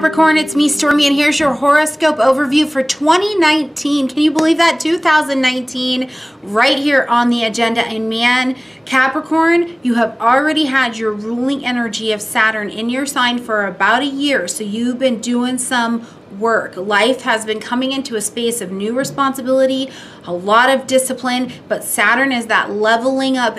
Capricorn, it's me, Stormy, and here's your horoscope overview for 2019. Can you believe that? 2019, right here on the agenda. And man, Capricorn, you have already had your ruling energy of Saturn in your sign for about a year. So you've been doing some work. Life has been coming into a space of new responsibility, a lot of discipline, but Saturn is that leveling up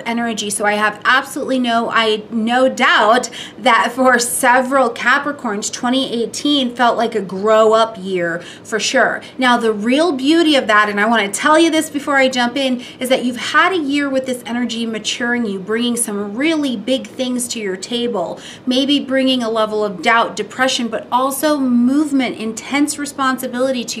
energy. So I have absolutely no I no doubt that for several Capricorns 2018 felt like a grow up year for sure. Now the real beauty of that and I want to tell you this before I jump in is that you've had a year with this energy maturing you, bringing some really big things to your table. Maybe bringing a level of doubt, depression, but also movement, intense responsibility to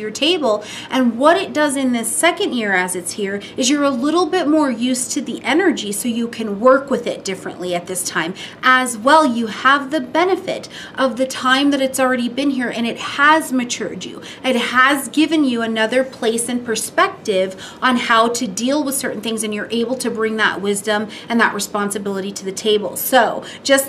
your table. And what it does in this second year year as it's here is you're a little bit more used to the energy so you can work with it differently at this time. As well, you have the benefit of the time that it's already been here and it has matured you. It has given you another place and perspective on how to deal with certain things and you're able to bring that wisdom and that responsibility to the table. So just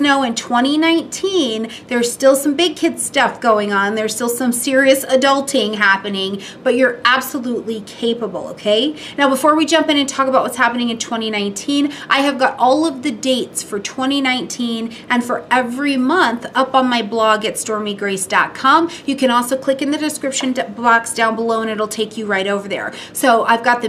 know in 2019, there's still some big kid stuff going on. There's still some serious adulting happening, but you're absolutely capable, okay? Now, before we jump in and talk about what's happening in 2019, I have got all of the dates for 2019 and for every month up on my blog at stormygrace.com. You can also click in the description box down below and it'll take you right over there. So I've got the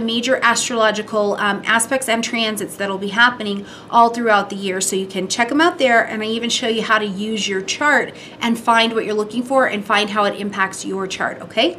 major astrological um, aspects and transits that'll be happening all throughout the year. So you can check them out there and I even show you how to use your chart and find what you're looking for and find how it impacts your chart, okay?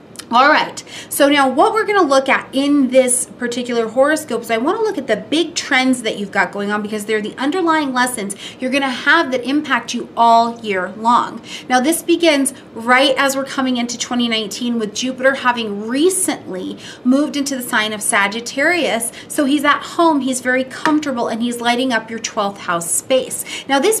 All right, so now what we're gonna look at in this particular horoscope is I wanna look at the big trends that you've got going on because they're the underlying lessons you're gonna have that impact you all year long. Now this begins right as we're coming into 2019 with Jupiter having recently moved into the sign of Sagittarius. So he's at home, he's very comfortable, and he's lighting up your 12th house space. Now this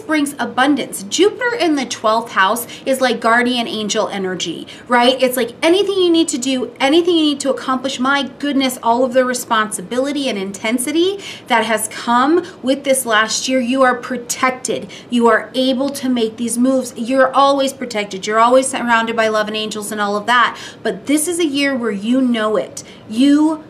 brings abundance. Jupiter in the 12th house is like guardian angel energy, right? It's like anything you need need to do, anything you need to accomplish, my goodness, all of the responsibility and intensity that has come with this last year, you are protected. You are able to make these moves. You're always protected. You're always surrounded by love and angels and all of that. But this is a year where you know it. You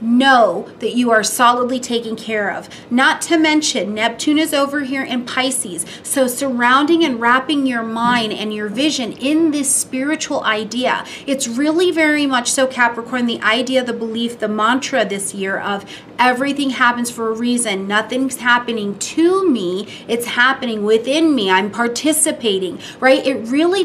know that you are solidly taken care of. Not to mention, Neptune is over here in Pisces. So, surrounding and wrapping your mind and your vision in this spiritual idea. It's really very much so, Capricorn, the idea, the belief, the mantra this year of everything happens for a reason. Nothing's happening to me, it's happening within me. I'm participating, right? It really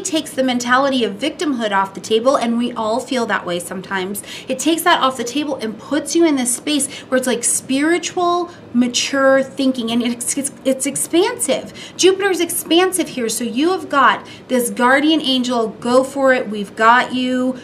takes the mentality of victimhood off the table, and we all feel that way sometimes. It takes that off the table and puts you in this space where it's like spiritual, mature thinking, and it's, it's, it's expansive. Jupiter's expansive here, so you have got this guardian angel, go for it, we've got you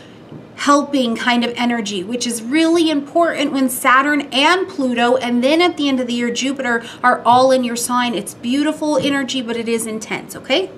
helping kind of energy, which is really important when Saturn and Pluto, and then at the end of the year, Jupiter are all in your sign. It's beautiful energy, but it is intense, okay?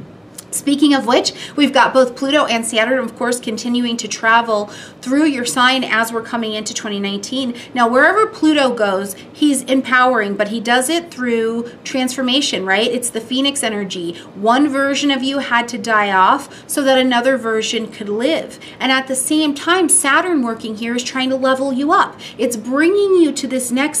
Speaking of which, we've got both Pluto and Saturn, of course, continuing to travel through your sign as we're coming into 2019. Now, wherever Pluto goes, he's empowering, but he does it through transformation, right? It's the phoenix energy. One version of you had to die off so that another version could live. And at the same time, Saturn working here is trying to level you up. It's bringing you to this next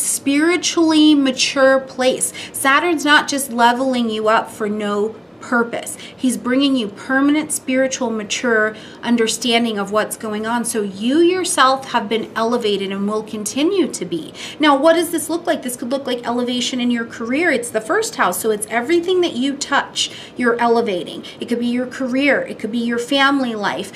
spiritually mature place. Saturn's not just leveling you up for no purpose. He's bringing you permanent spiritual, mature understanding of what's going on. So you yourself have been elevated and will continue to be. Now, what does this look like? This could look like elevation in your career. It's the first house. So it's everything that you touch, you're elevating. It could be your career, it could be your family life.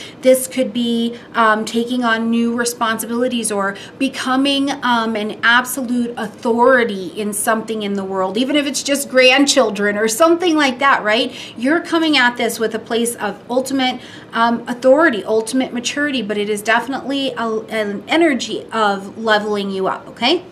This could be um, taking on new responsibilities or becoming um, an absolute authority in something in the world, even if it's just grandchildren or something like that, right? You're coming at this with a place of ultimate um, authority, ultimate maturity, but it is definitely a, an energy of leveling you up, okay?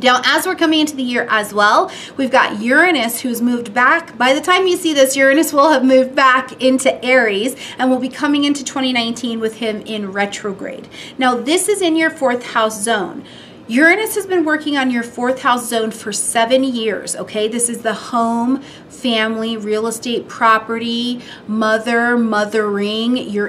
Now, as we're coming into the year as well, we've got Uranus who's moved back. By the time you see this, Uranus will have moved back into Aries and will be coming into 2019 with him in retrograde. Now, this is in your fourth house zone Uranus has been working on your fourth house zone for seven years, okay? This is the home, family, real estate, property, mother, mothering, your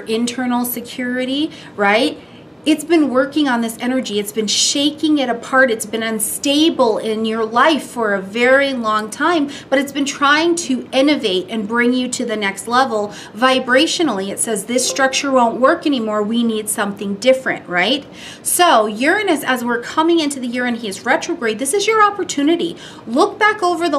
internal security, right? It's been working on this energy. It's been shaking it apart. It's been unstable in your life for a very long time, but it's been trying to innovate and bring you to the next level vibrationally. It says this structure won't work anymore. We need something different, right? So, Uranus, as we're coming into the year and he is retrograde, this is your opportunity. Look back over the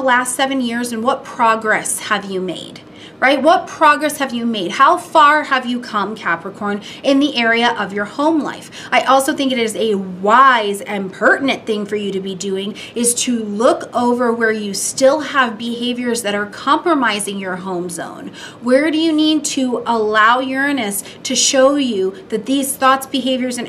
last seven years and what progress have you made? Right? What progress have you made? How far have you come, Capricorn, in the area of your home life? I also think it is a wise and pertinent thing for you to be doing is to look over where you still have behaviors that are compromising your home zone. Where do you need to allow Uranus to show you that these thoughts, behaviors, and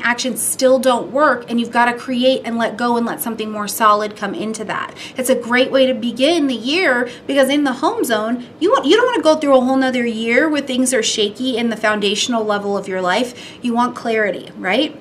actions still don't work and you've got to create and let go and let something more solid come into that. It's a great way to begin the year because in the home zone, you want you don't want to go through a whole nother year where things are shaky in the foundational level of your life. You want clarity, right?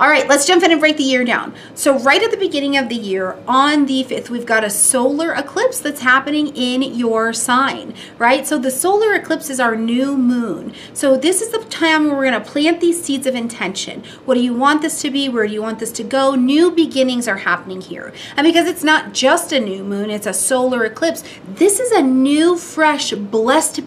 All right, let's jump in and break the year down. So right at the beginning of the year, on the 5th, we've got a solar eclipse that's happening in your sign, right? So the solar eclipse is our new moon. So this is the time where we're going to plant these seeds of intention. What do you want this to be? Where do you want this to go? New beginnings are happening here. And because it's not just a new moon, it's a solar eclipse, this is a new, fresh, blessed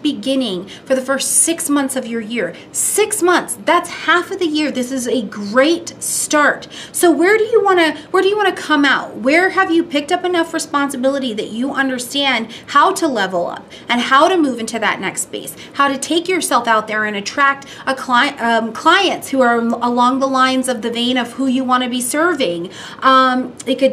beginning for the first six months of your year. Six months, that's half of the year. This is a great start. So where do you want to where do you want to come out? Where have you picked up enough responsibility that you understand how to level up and how to move into that next space? How to take yourself out there and attract a client um, clients who are along the lines of the vein of who you want to be serving. Um, it could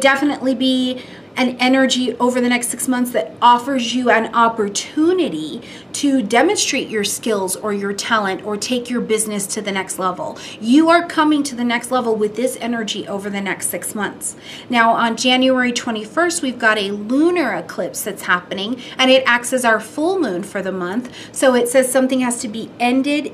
definitely be an energy over the next six months that offers you an opportunity to demonstrate your skills or your talent or take your business to the next level. You are coming to the next level with this energy over the next six months. Now, on January 21st, we've got a lunar eclipse that's happening and it acts as our full moon for the month. So it says something has to be ended,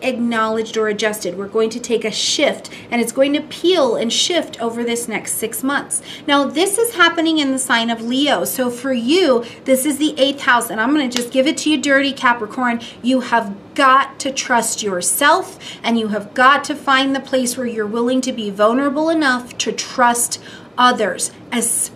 acknowledged, or adjusted. We're going to take a shift and it's going to peel and shift over this next six months. Now, this is happening in the sign sign of Leo. So for you, this is the eighth house, and I'm going to just give it to you dirty, Capricorn. You have got to trust yourself, and you have got to find the place where you're willing to be vulnerable enough to trust others, especially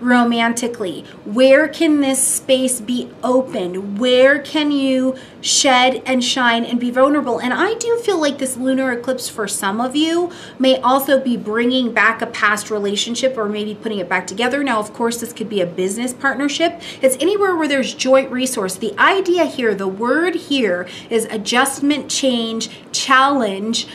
romantically? Where can this space be opened? Where can you shed and shine and be vulnerable? And I do feel like this lunar eclipse for some of you may also be bringing back a past relationship or maybe putting it back together. Now, of course, this could be a business partnership. It's anywhere where there's joint resource. The idea here, the word here is adjustment, change, challenge.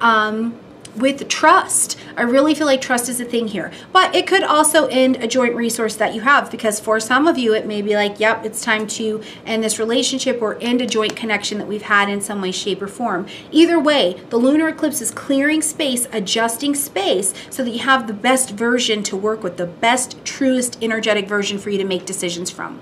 Um, with trust. I really feel like trust is a thing here. But it could also end a joint resource that you have because for some of you, it may be like, yep, it's time to end this relationship or end a joint connection that we've had in some way, shape, or form. Either way, the lunar eclipse is clearing space, adjusting space so that you have the best version to work with, the best, truest, energetic version for you to make decisions from.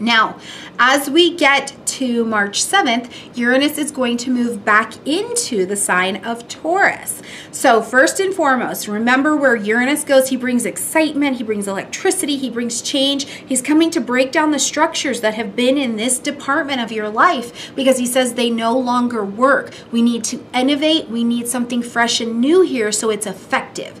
Now, as we get to March 7th, Uranus is going to move back into the sign of Taurus. So first and foremost, remember where Uranus goes, he brings excitement, he brings electricity, he brings change. He's coming to break down the structures that have been in this department of your life because he says they no longer work. We need to innovate, we need something fresh and new here so it's effective.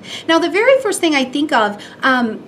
Now, the very first thing I think of um,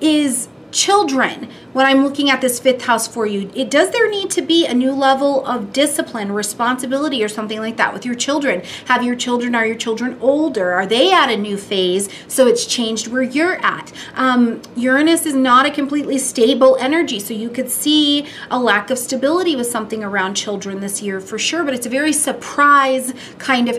is children when i'm looking at this fifth house for you. It does there need to be a new level of discipline responsibility or something like that with your children? Have your children are your children older? Are they at a new phase? So it's changed where you're at. Um, uranus is not a completely stable energy so you could see a lack of stability with something around children this year for sure but it's a very surprise kind of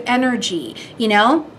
energy you know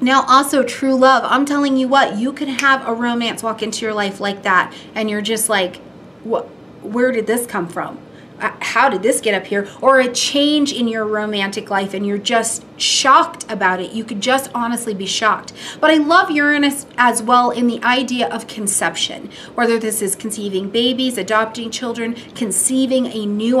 now, also true love. I'm telling you what, you could have a romance walk into your life like that, and you're just like, what? Where did this come from? Uh, how did this get up here? Or a change in your romantic life, and you're just shocked about it. You could just honestly be shocked. But I love Uranus as well in the idea of conception, whether this is conceiving babies, adopting children, conceiving a new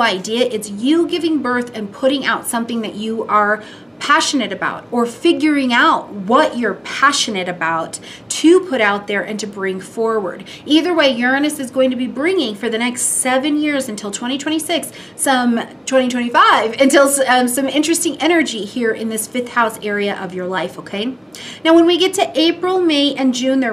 idea. It's you giving birth and putting out something that you are passionate about or figuring out what you're passionate about to put out there and to bring forward. Either way, Uranus is going to be bringing for the next seven years until 2026, some 2025, until um, some interesting energy here in this fifth house area of your life, okay? Now, when we get to April, May, and June, they're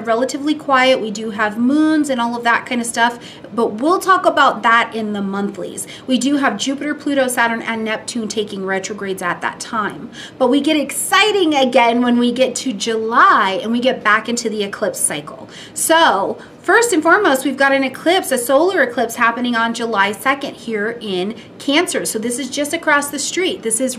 relatively quiet. We do have moons and all of that kind of stuff, but we'll talk about that in the monthlies. We do have Jupiter, Pluto, Saturn, and Neptune taking retrogrades at that time. But we get exciting again when we get to July and we get back into the eclipse cycle. So First and foremost, we've got an eclipse, a solar eclipse happening on July 2nd here in Cancer. So this is just across the street. This is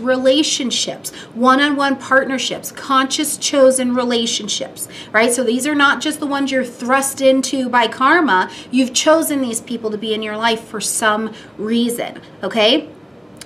relationships, one-on-one -on -one partnerships, conscious chosen relationships, right? So these are not just the ones you're thrust into by karma. You've chosen these people to be in your life for some reason, okay?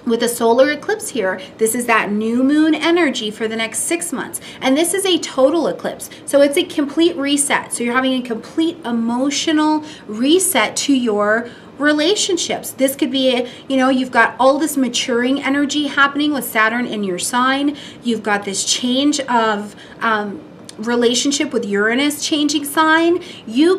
With a solar eclipse here, this is that new moon energy for the next six months. And this is a total eclipse. So it's a complete reset. So you're having a complete emotional reset to your relationships. This could be, you know, you've got all this maturing energy happening with Saturn in your sign. You've got this change of, um, relationship with Uranus changing sign, you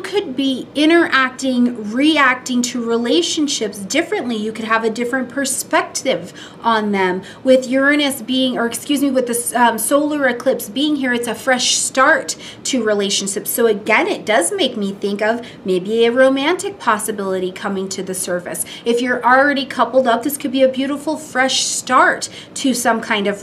could be interacting, reacting to relationships differently. You could have a different perspective on them. With Uranus being, or excuse me, with the um, solar eclipse being here, it's a fresh start to relationships. So again, it does make me think of maybe a romantic possibility coming to the surface. If you're already coupled up, this could be a beautiful fresh start to some kind of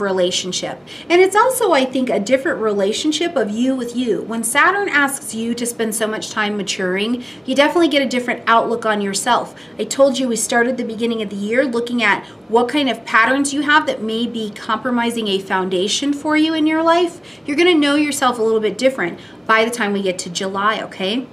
relationship. And it's also, I think, a different relationship of you with you. When Saturn asks you to spend so much time maturing, you definitely get a different outlook on yourself. I told you we started the beginning of the year looking at what kind of patterns you have that may be compromising a foundation for you in your life. You're going to know yourself a little bit different by the time we get to July, okay?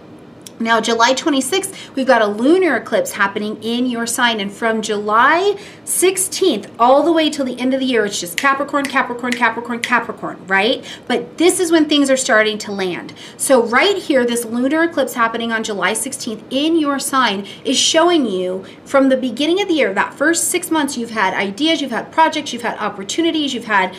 Now, July 26th, we've got a lunar eclipse happening in your sign. And from July 16th all the way till the end of the year, it's just Capricorn, Capricorn, Capricorn, Capricorn, right? But this is when things are starting to land. So right here, this lunar eclipse happening on July 16th in your sign is showing you from the beginning of the year, that first six months, you've had ideas, you've had projects, you've had opportunities, you've had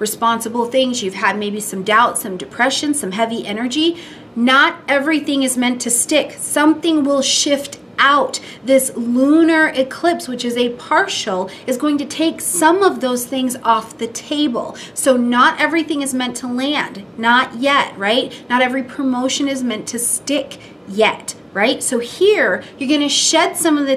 responsible things, you've had maybe some doubt, some depression, some heavy energy not everything is meant to stick. Something will shift out. This lunar eclipse, which is a partial, is going to take some of those things off the table. So not everything is meant to land. Not yet, right? Not every promotion is meant to stick yet right? So here, you're going to shed some of the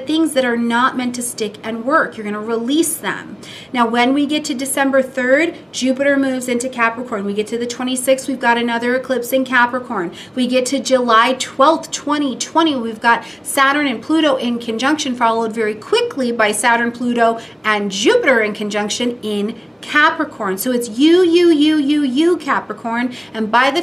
things that are not meant to stick and work. You're going to release them. Now, when we get to December 3rd, Jupiter moves into Capricorn. We get to the 26th, we've got another eclipse in Capricorn. We get to July 12th, 2020, we've got Saturn and Pluto in conjunction, followed very quickly by Saturn, Pluto, and Jupiter in conjunction in Capricorn. So it's you, you, you, you, you, Capricorn. And by the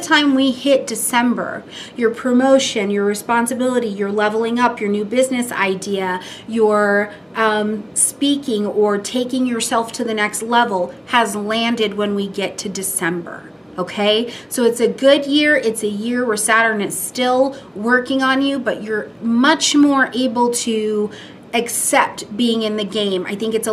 time we hit December, your promotion, your responsibility, your leveling up, your new business idea, your um, speaking or taking yourself to the next level has landed when we get to December okay? So it's a good year. It's a year where Saturn is still working on you, but you're much more able to accept being in the game. I think it's a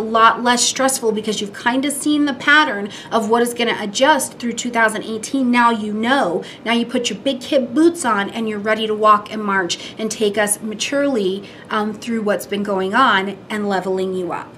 lot less stressful because you've kind of seen the pattern of what is going to adjust through 2018. Now you know. Now you put your big kid boots on and you're ready to walk and march and take us maturely um, through what's been going on and leveling you up.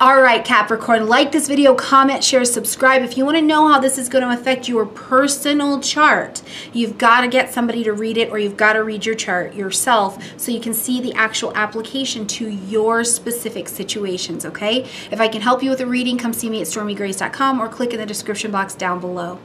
All right, Capricorn, like this video, comment, share, subscribe. If you want to know how this is going to affect your personal chart, you've got to get somebody to read it or you've got to read your chart yourself so you can see the actual application to your specific situations, okay? If I can help you with a reading, come see me at stormygrace.com or click in the description box down below.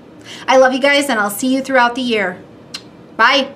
I love you guys and I'll see you throughout the year. Bye.